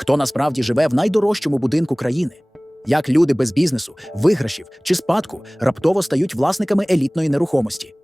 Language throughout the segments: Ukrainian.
Хто насправді живе в найдорожчому будинку країни? Як люди без бізнесу, виграшів чи спадку раптово стають власниками елітної нерухомості?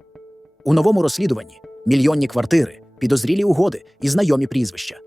У новому розслідуванні мільйонні квартири, підозрілі угоди і знайомі прізвища.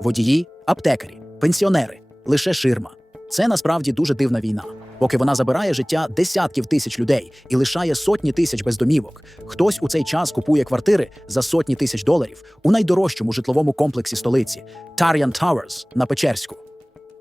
Водії, аптекарі, пенсіонери, лише ширма. Це насправді дуже дивна війна. Поки вона забирає життя десятків тисяч людей і лишає сотні тисяч без домівок, хтось у цей час купує квартири за сотні тисяч доларів у найдорожчому житловому комплексі столиці Tarian Towers на Печерську.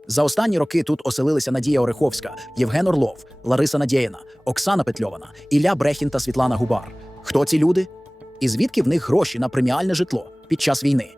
За останні роки тут оселилися Надія Ореховська, Євген Орлов, Лариса Надєєна, Оксана Петльована, Ілля Брехін та Світлана Губар. Хто ці люди? І звідки в них гроші на преміальне житло під час війни?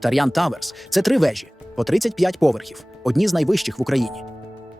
Тар'ян Таверс це три вежі по 35 поверхів, одні з найвищих в Україні.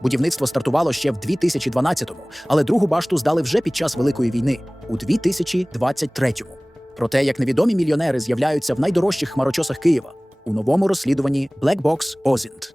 Будівництво стартувало ще в 2012-му, але другу башту здали вже під час Великої війни у 2023-му. Про те, як невідомі мільйонери з'являються в найдорожчих хмарочосах Києва у новому розслідуванні Black Box Озінт.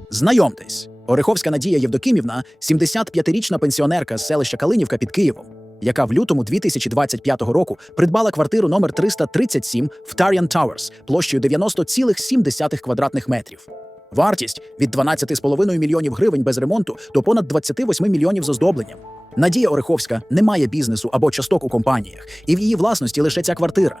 Знайомтесь, Ореховська Надія Євдокимівна, 75-річна пенсіонерка з селища Калинівка під Києвом, яка в лютому 2025 року придбала квартиру номер 337 в Tarian Towers площею 90,7 квадратних метрів. Вартість від 12,5 мільйонів гривень без ремонту до понад 28 мільйонів з оздобленням. Надія Ореховська не має бізнесу або часток у компаніях, і в її власності лише ця квартира.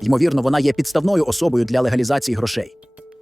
Ймовірно, вона є підставною особою для легалізації грошей.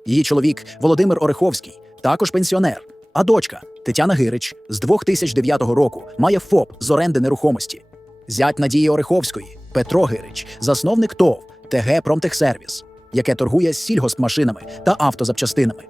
Її чоловік Володимир Ореховський, також пенсіонер, а дочка Тетяна Гирич з 2009 року має ФОП з оренди нерухомості. Зять Надії Ореховської Петро Гирич, засновник ТОВ ТГ Промтехсервіс, яке торгує сільгоспмашинами та автозапчастинами.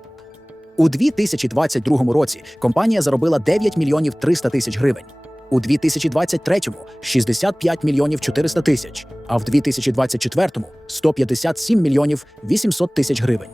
У 2022 році компанія заробила 9 мільйонів 300 тисяч гривень. У 2023-му – 65 мільйонів 400 тисяч, а в 2024-му – 157 мільйонів 800 тисяч гривень.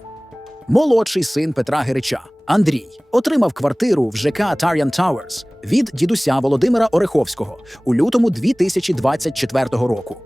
Молодший син Петра Гирича Андрій отримав квартиру в ЖК Tarian Towers від дідуся Володимира Ореховського у лютому 2024 року.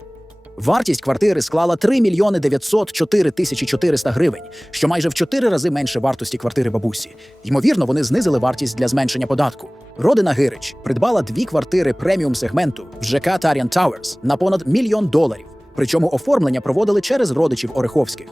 Вартість квартири склала 3 мільйони 904 тисячі 400 гривень, що майже в 4 рази менше вартості квартири бабусі. Ймовірно, вони знизили вартість для зменшення податку. Родина Гирич придбала дві квартири преміум сегменту в ЖК Tarian Towers на понад мільйон доларів. Причому оформлення проводили через родичів Ореховських.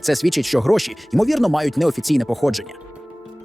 Це свідчить, що гроші, ймовірно, мають неофіційне походження.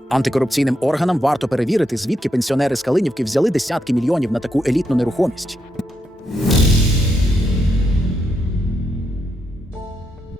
Антикорупційним органам варто перевірити, звідки пенсіонери з Калинівки взяли десятки мільйонів на таку елітну нерухомість.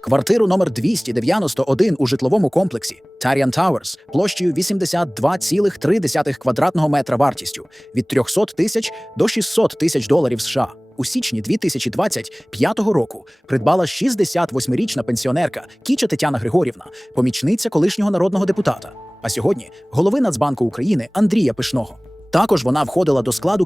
Квартиру номер 291 у житловому комплексі Tarian Towers площею 82,3 квадратного метра вартістю від 300 тисяч до 600 тисяч доларів США. У січні 2025 року придбала 68-річна пенсіонерка Кіча Тетяна Григорівна, помічниця колишнього народного депутата, а сьогодні голови Нацбанку України Андрія Пишного. Також вона входила до складу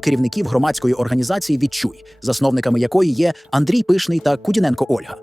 керівників громадської організації Відчуй, засновниками якої є Андрій Пишний та Кудіненко Ольга.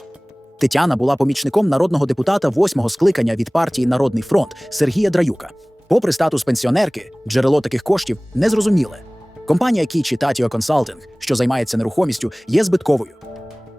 Тетяна була помічником народного депутата восьмого скликання від партії Народний фронт Сергія Драюка. Попри статус пенсіонерки, джерело таких коштів незрозуміле. Компанія Кічі Татіо Консалтинг, що займається нерухомістю, є збитковою.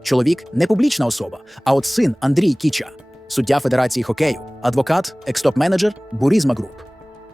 Чоловік не публічна особа, а от син Андрій Кіча, суддя Федерації хокею, адвокат, екстоп-менеджер Бурізма Груп.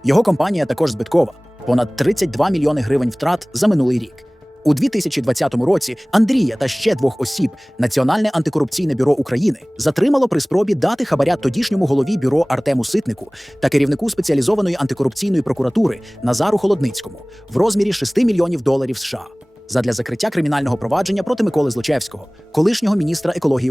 Його компанія також збиткова понад 32 мільйони гривень втрат за минулий рік. У 2020 році Андрія та ще двох осіб Національне антикорупційне бюро України затримало при спробі дати хабаря тодішньому голові бюро Артему Ситнику та керівнику спеціалізованої антикорупційної прокуратури Назару Холодницькому в розмірі 6 мільйонів доларів США задля закриття кримінального провадження проти Миколи Злочевського, колишнього міністра екології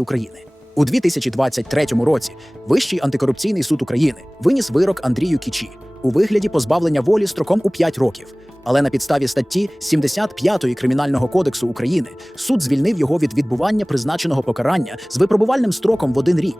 України. У 2023 році Вищий антикорупційний суд України виніс вирок Андрію Кічі у вигляді позбавлення волі строком у 5 років. Але на підставі статті 75 Кримінального кодексу України суд звільнив його від відбування призначеного покарання з випробувальним строком в один рік.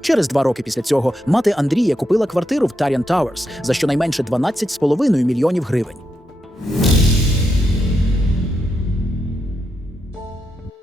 Через два роки після цього мати Андрія купила квартиру в Tarian Towers за щонайменше 12,5 мільйонів гривень.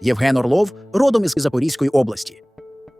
Євген Орлов родом із Запорізької області.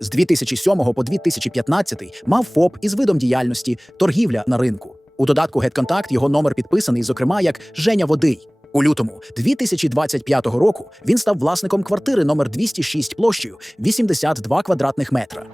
З 2007 по 2015 мав ФОП із видом діяльності торгівля на ринку. У додатку GetContact його номер підписаний, зокрема, як Женя Водий. У лютому 2025 року він став власником квартири номер 206 площею 82 квадратних метра.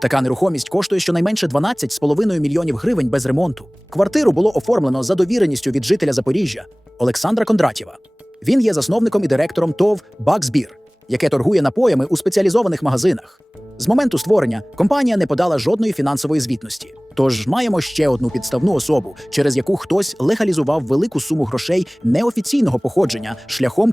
Така нерухомість коштує щонайменше 12,5 мільйонів гривень без ремонту. Квартиру було оформлено за довіреністю від жителя Запоріжжя Олександра Кондратєва. Він є засновником і директором ТОВ Баксбір. Яке торгує напоями у спеціалізованих магазинах. З моменту створення компанія не подала жодної фінансової звітності. Тож маємо ще одну підставну особу, через яку хтось легалізував велику суму грошей неофіційного походження шляхом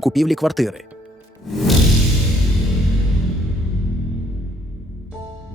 купівлі квартири.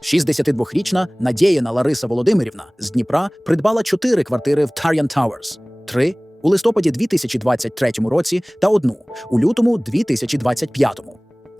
62-річна Надєїна Лариса Володимирівна з Дніпра придбала чотири квартири в Тар'ян Towers, три у листопаді 2023 році та одну у лютому 2025.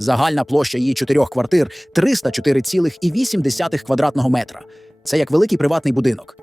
Загальна площа її чотирьох квартир 304,8 квадратного метра. Це як великий приватний будинок.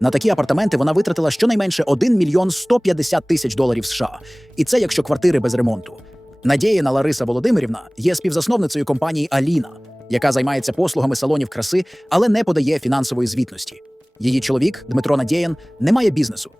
На такі апартаменти вона витратила щонайменше 1 мільйон 150 тисяч доларів США. І це якщо квартири без ремонту. Надєїна Лариса Володимирівна є співзасновницею компанії Аліна, яка займається послугами салонів краси, але не подає фінансової звітності. Її чоловік Дмитро Надєєн не має бізнесу,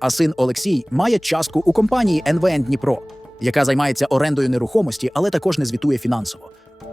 а син Олексій має частку у компанії НВН Дніпро, яка займається орендою нерухомості, але також не звітує фінансово.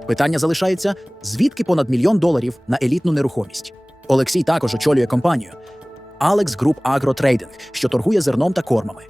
Питання залишається: звідки понад мільйон доларів на елітну нерухомість? Олексій також очолює компанію Alex Group Agro Trading, що торгує зерном та кормами.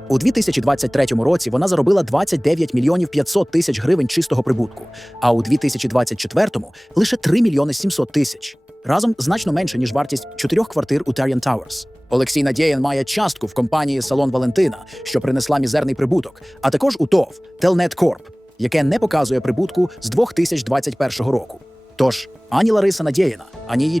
У 2023 році вона заробила 29 мільйонів 500 тисяч гривень чистого прибутку, а у 2024-му лише 3 мільйони 700 тисяч. Разом значно менше, ніж вартість чотирьох квартир у Тар'ян Towers. Олексій Надєєн має частку в компанії Салон Валентина, що принесла мізерний прибуток, а також у ТОВ Telnet Corp, яке не показує прибутку з 2021 року. Тож ані Лариса Надєєна, ані її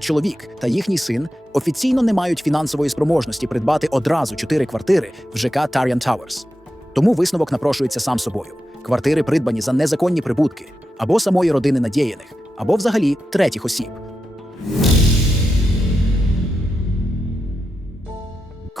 чоловік та їхній син офіційно не мають фінансової спроможності придбати одразу чотири квартири в ЖК Тар'ян Towers. Тому висновок напрошується сам собою: квартири придбані за незаконні прибутки або самої родини надіяних, або взагалі третіх осіб.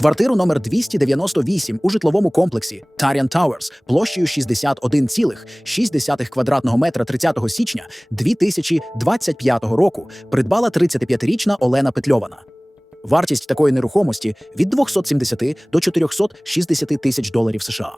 Квартиру номер 298 у житловому комплексі Тар'ян Towers площею 61,6 квадратного метра 30 січня 2025 року придбала 35-річна Олена Петльована. Вартість такої нерухомості від 270 до 460 тисяч доларів США.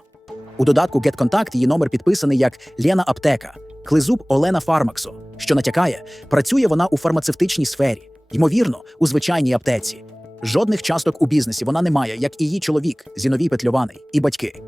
У додатку GetContact її номер підписаний як Лена Аптека, Клизуб Олена Фармаксо, що натякає, працює вона у фармацевтичній сфері, ймовірно, у звичайній аптеці. Жодних часток у бізнесі вона не має, як і її чоловік Зіновій Петльований, і батьки.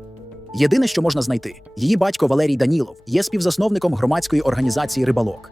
Єдине, що можна знайти, її батько Валерій Данілов є співзасновником громадської організації Рибалок.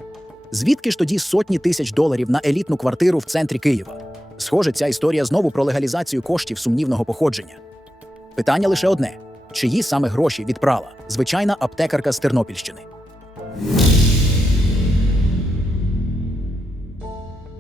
Звідки ж тоді сотні тисяч доларів на елітну квартиру в центрі Києва? Схоже, ця історія знову про легалізацію коштів сумнівного походження. Питання лише одне: чиї саме гроші відпрала звичайна аптекарка з Тернопільщини?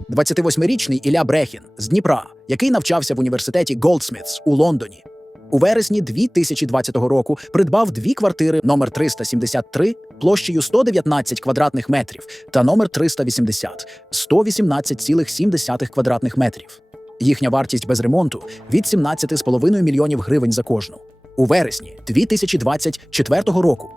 28-річний Ілля Брехін з Дніпра, який навчався в університеті Голдсмітс у Лондоні. У вересні 2020 року придбав дві квартири номер 373 площею 119 квадратних метрів та номер 380 118,7 квадратних метрів. Їхня вартість без ремонту від 17,5 мільйонів гривень за кожну. У вересні 2024 року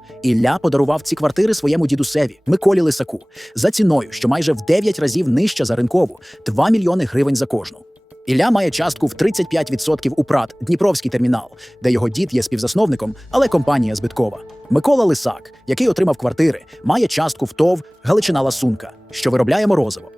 Ілля подарував ці квартири своєму дідусеві Миколі Лисаку за ціною, що майже в 9 разів нижча за ринкову 2 мільйони гривень за кожну. Ілля має частку в 35% у ПРАТ Дніпровський термінал, де його дід є співзасновником, але компанія збиткова. Микола Лисак, який отримав квартири, має частку в ТОВ Галичина Ласунка, що виробляє морозиво.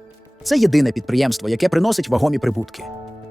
Це єдине підприємство, яке приносить вагомі прибутки.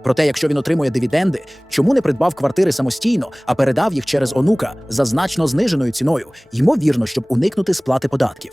Проте, якщо він отримує дивіденди, чому не придбав квартири самостійно, а передав їх через онука за значно зниженою ціною, ймовірно, щоб уникнути сплати податків.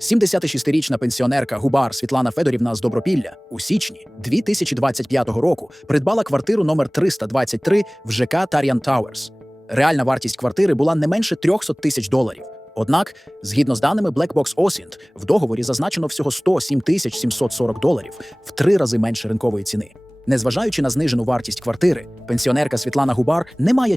76-річна пенсіонерка Губар Світлана Федорівна з Добропілля у січні 2025 року придбала квартиру номер 323 в ЖК Тар'ян Towers. Реальна вартість квартири була не менше 300 тисяч доларів. Однак, згідно з даними Black Box Osint, в договорі зазначено всього 107 тисяч 740 доларів в три рази менше ринкової ціни. Незважаючи на знижену вартість квартири, пенсіонерка Світлана Губар не має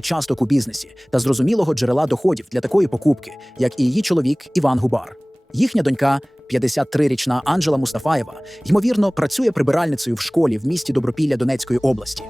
часток у бізнесі та зрозумілого джерела доходів для такої покупки, як і її чоловік Іван Губар. Їхня донька, 53-річна Анжела Мустафаєва, ймовірно, працює прибиральницею в школі в місті Добропілля Донецької області.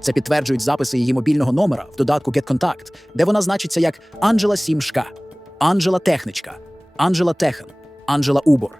Це підтверджують записи її мобільного номера в додатку GetContact, де вона значиться як Анжела Сімшка, Анжела Техничка, Анжела Техен, Анжела Убор.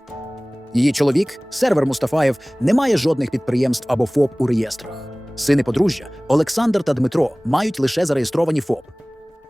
Її чоловік, сервер Мустафаєв, не має жодних підприємств або ФОП у реєстрах. Сини подружжя Олександр та Дмитро мають лише зареєстровані ФОП.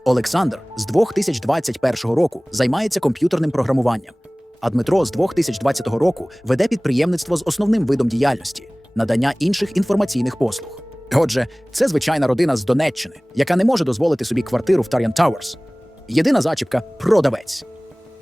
Олександр з 2021 року займається комп'ютерним програмуванням, а Дмитро з 2020 року веде підприємництво з основним видом діяльності надання інших інформаційних послуг. Отже, це звичайна родина з Донеччини, яка не може дозволити собі квартиру в Тар'ян Тауерс. Єдина зачіпка продавець.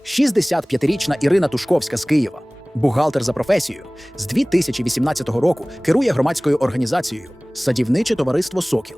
65-річна Ірина Тушковська з Києва, бухгалтер за професією, з 2018 року керує громадською організацією Садівниче товариство Сокіл.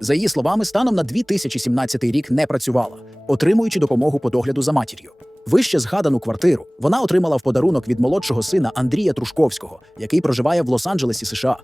За її словами, станом на 2017 рік не працювала, отримуючи допомогу по догляду за матір'ю. Вище згадану квартиру вона отримала в подарунок від молодшого сина Андрія Трушковського, який проживає в Лос-Анджелесі, США.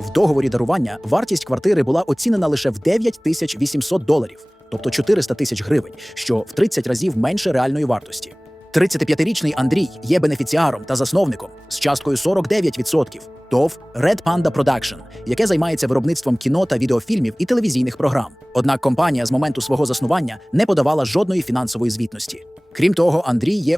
В договорі дарування вартість квартири була оцінена лише в 9 тисяч доларів, тобто 400 тисяч гривень, що в 30 разів менше реальної вартості. 35-річний Андрій є бенефіціаром та засновником з часткою 49% ТОВ Red Panda Production, яке займається виробництвом кіно та відеофільмів і телевізійних програм. Однак компанія з моменту свого заснування не подавала жодної фінансової звітності. Крім того, Андрій є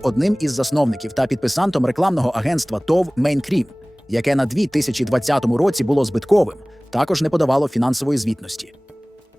одним із засновників та підписантом рекламного агентства ТОВ Cream, яке на 2020 році було збитковим, також не подавало фінансової звітності.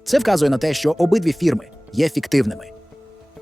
Це вказує на те, що обидві фірми є фіктивними.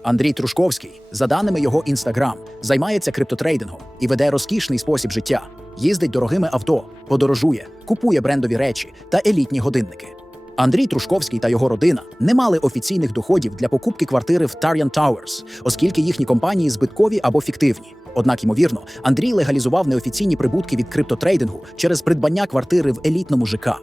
Андрій Трушковський, за даними його інстаграм, займається криптотрейдингом і веде розкішний спосіб життя, їздить дорогими авто, подорожує, купує брендові речі та елітні годинники. Андрій Трушковський та його родина не мали офіційних доходів для покупки квартири в Taryan Towers, оскільки їхні компанії збиткові або фіктивні. Однак, ймовірно, Андрій легалізував неофіційні прибутки від криптотрейдингу через придбання квартири в елітному ЖК.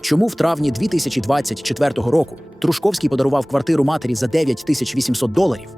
Чому в травні 2024 року Трушковський подарував квартиру матері за 9 тисяч доларів,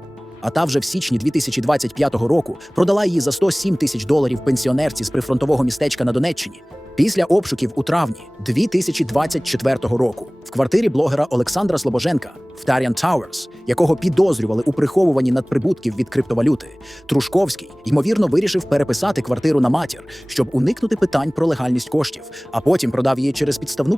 а та вже в січні 2025 року продала її за 107 тисяч доларів пенсіонерці з прифронтового містечка на Донеччині. Після обшуків у травні 2024 року в квартирі блогера Олександра Слобоженка в Тар'ян Towers, якого підозрювали у приховуванні надприбутків від криптовалюти, Трушковський ймовірно вирішив переписати квартиру на матір, щоб уникнути питань про легальність коштів, а потім продав її через підставну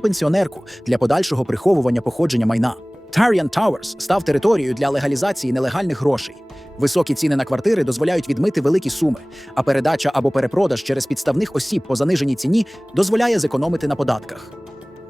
пенсіонерку для подальшого приховування походження майна. Тар'ян Towers став територією для легалізації нелегальних грошей. Високі ціни на квартири дозволяють відмити великі суми, а передача або перепродаж через підставних осіб по заниженій ціні дозволяє зекономити на податках.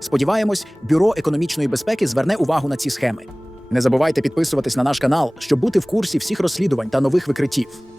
Сподіваємось, бюро економічної безпеки зверне увагу на ці схеми. Не забувайте підписуватись на наш канал, щоб бути в курсі всіх розслідувань та нових викриттів.